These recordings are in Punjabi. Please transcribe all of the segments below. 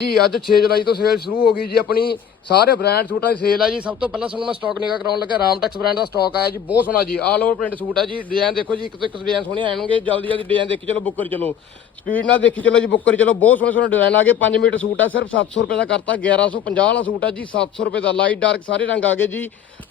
ਜੀ, ਅੱਜ 6 ਜੁਲਾਈ ਤੋਂ ਸੇਲ ਸ਼ੁਰੂ ਹੋ ਗਈ ਜੀ ਆਪਣੀ। ਸਾਰੇ ਬ੍ਰਾਂਡ ਸੂਟਾਂ ਦੀ ਸੇਲ ਹੈ ਜੀ। ਸਭ ਤੋਂ ਪਹਿਲਾਂ ਤੁਹਾਨੂੰ ਮੈਂ ਸਟਾਕ ਨਿਗਾ ਕਰਾਉਣ ਲੱਗਾ ਰਾਮਟੈਕਸ ਬ੍ਰਾਂਡ ਦਾ ਸਟਾਕ ਆਇਆ ਜੀ। ਬਹੁਤ ਸੋਹਣਾ ਜੀ। ਆਲ ਓਵਰ ਪ੍ਰਿੰਟ ਸੂਟ ਹੈ ਜੀ। ਡਿਜ਼ਾਈਨ ਦੇਖੋ ਜੀ, ਇੱਕ ਤੋਂ ਇੱਕ ਡਿਜ਼ਾਈਨ ਸੋਹਣੇ ਆਣਗੇ ਜਲਦੀ ਜਲਦੀ ਡਿਜ਼ਾਈਨ ਦੇਖੀ ਚਲੋ ਬੁੱਕ ਕਰੀ ਚਲੋ। ਸਪੀਡ ਨਾਲ ਦੇਖੀ ਚਲੋ ਜੀ ਬੁੱਕ ਕਰੀ ਚਲੋ। ਬਹੁਤ ਸੋਹਣੇ ਸੋਹਣੇ ਡਿਜ਼ਾਈਨ ਆ ਗਏ। 5 ਮੀਟਰ ਸੂਟ ਹੈ ਸਿਰਫ 700 ਰੁਪਏ ਦਾ ਕਰਤਾ। 1150 ਵਾਲਾ ਸੂਟ ਹੈ ਜੀ। 700 ਰੁਪਏ ਦਾ। ਲਾਈਟ ਡਾਰਕ ਸਾਰੇ ਰੰਗ ਆ ਗਏ ਜੀ।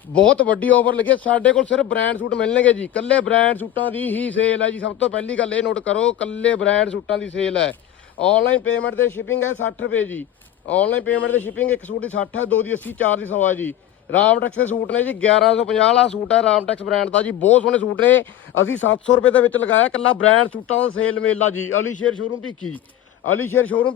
ਬਹੁਤ ਵੱਡੀ ਆਫਰ ਲੱਗੀ ਸਾਡੇ ਕੋਲ ਸਿਰਫ ਬ੍ਰਾਂਡ ਸੂਟ ਮਿਲਣਗੇ ਜੀ। ਕੱਲੇ ਬ੍ਰਾਂਡ ਸੂਟਾਂ ਦੀ ਹੀ ਸੇਲ ਹੈ ਜੀ। ਸਭ ਤੋਂ ਪਹਿਲੀ ਗੱਲ ਇਹ ਨੋਟ ਕਰੋ। ਕੱਲੇ ਬ੍ਰਾਂਡ ਸੂਟਾਂ ਦੀ ਸੇਲ ਹੈ ਆਨਲਾਈਨ ਪੇਮੈਂਟ ਤੇ ਸ਼ਿਪਿੰਗ ਹੈ 60 ਰੁਪਏ ਜੀ। ਆਨਲਾਈਨ ਪੇਮੈਂਟ ਤੇ ਸ਼ਿਪਿੰਗ ਇੱਕ ਸੂਟ ਦੀ 60 ਹੈ, ਦੋ ਦੀ 80 ਚਾਰ ਦੀ 100 ਹੈ ਜੀ। ਰਾਮਟੈਕਸ ਦੇ ਸੂਟ ਨੇ ਜੀ 1150 ਵਾਲਾ ਸੂਟ ਹੈ ਰਾਮਟੈਕਸ ਬ੍ਰਾਂਡ ਦਾ ਜੀ। ਬਹੁਤ ਸੋਹਣੇ ਸੂਟ ਨੇ। ਅਸੀਂ 700 ਰੁਪਏ ਦੇ ਵਿੱਚ ਲਗਾਇਆ ਕੱਲਾ ਬ੍ਰਾਂਡ ਸੂਟਾਂ ਦਾ ਸੇਲ ਮੇਲਾ ਜੀ। ਅਲੀ ਸ਼ੇਰ ਸ਼ੋਰੂਮ ਭੀਖੀ ਅਲੀ ਸ਼ੇਰ ਸ਼ੋਰੂਮ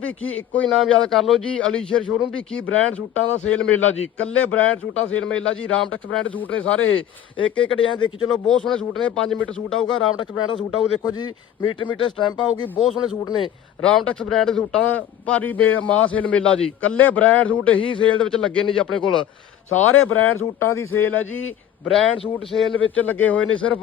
ਭੀਖੀ ਇੱਕੋ ਹੀ ਨਾਮ ਯਾਦ ਕਰ ਲਓ ਜੀ, ਅਲੀ ਸ਼ੇਰ ਸ਼ੋਰੂਮ ਭੀਖੀ ਬ੍ਰਾਂਡ ਸੂਟਾਂ ਦਾ ਸੇਲ ਮੇਲਾ ਜੀ। ਕੱਲੇ ਬ੍ਰਾਂਡ ਸੂਟਾਂ ਸੇਲ ਮੇਲਾ ਜੀ ਰਾਮਟੈਕਸ ਬ੍ਰਾਂਡ ਦੇ ਸੂਟ ਨੇ ਸਾਰੇ ਇੱਕ ਇੱਕ ਡਿਜ਼ਾਈਨ ਦੇਖੀ ਚਲੋ, ਬਹੁਤ ਸੋਹਣੇ ਸੂਟ ਨੇ 5 ਮੀਟਰ ਸੂਟ ਆਊਗਾ ਰਾਮਟੈਕਸ ਬ੍ਰਾਂਡ ਦਾ ਸੂਟ ਆਊ, ਦੇਖੋ ਜੀ, ਮੀਟਰ ਮੀਟਰ ਸਟੈਂਪ ਆਊਗੀ, ਬਹੁਤ ਸੋਹਣੇ ਸੂਟ ਨੇ। ਰਾਮਟੈਕਸ ਬ੍ਰਾਂਡ ਦੇ ਸੂਟਾਂ ਭਾਰੀ ਮੇ- ਮਹਾ ਸੇਲ ਮੇਲਾ ਜੀ। ਕੱਲੇ ਬ੍ਰਾਂਡ ਸੂਟ ਹੀ ਸੇਲ ਦੇ ਵਿੱਚ ਲੱਗੇ ਨੇ ਜੀ ਆਪਣੇ ਕੋਲ। ਸਾਰੇ ਬ੍ਰਾਂਡ ਸੂਟਾਂ ਦੀ ਸੇਲ ਹੈ ਜੀ। ਬ੍ਰਾਂਡ ਸੂਟ ਸੇਲ ਵਿੱਚ ਲੱਗੇ ਹੋਏ ਨੇ ਸਿਰਫ।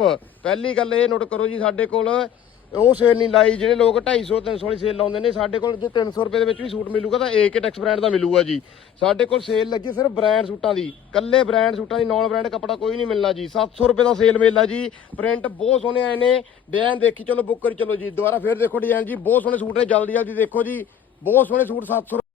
ਪਹਿਲੀ ਗੱਲ ਇਹ ਨੋਟ ਕਰੋ ਜੀ, ਸਾਡੇ ਕੋਲ ਉਹ ਸੇਲ ਨਹੀਂ ਲਾਈ, ਜਿਹੜੇ ਲੋਕ 250 300 ਵਾਲੀ ਸੇਲ ਲਾਉਂਦੇ ਨੇ, ਸਾਡੇ ਕੋਲ ਜੇ 300 ਰੁਪਏ ਦੇ ਵਿੱਚ ਵੀ ਸੂਟ ਮਿਲੂਗਾ ਤਾਂ ਏਕੇ ਟੈਕਸ ਬ੍ਰਾਂਡ ਦਾ ਮਿਲੂਗਾ ਜੀ। ਸਾਡੇ ਕੋਲ ਸੇਲ ਲੱਗੀ ਸਿਰਫ ਬ੍ਰਾਂਡ ਸੂਟਾਂ ਦੀ। ਕੱਲੇ ਬ੍ਰਾਂਡ ਸੂਟਾਂ ਦੀ ਨੌਨ ਬ੍ਰਾਂਡ ਕੱਪੜਾ ਕੋਈ ਨਹੀਂ ਮਿਲਣਾ ਜੀ। 700 ਰੁਪਏ ਦਾ ਸੇਲ ਮੇਲਾ ਜੀ। ਪ੍ਰਿੰਟ ਬਹੁਤ ਸੋਹਣੇ ਆਏ ਨੇ। ਡਿਜ਼ਾਈਨ ਦੇਖੀ, ਚਲੋ ਬੁੱਕ ਕਰੀ, ਚਲੋ ਜੀ। ਦੁਬਾਰਾ ਫੇਰ ਦੇਖੋ ਡਿਜ਼ਾਈਨ ਜੀ। ਬਹੁਤ ਸੋਹਣੇ ਸੂਟ ਨੇ ਜਲਦੀ ਜਲਦੀ ਦੇਖੋ ਜੀ। ਬਹੁਤ ਸੋਹਣੇ ਸੂਟ 700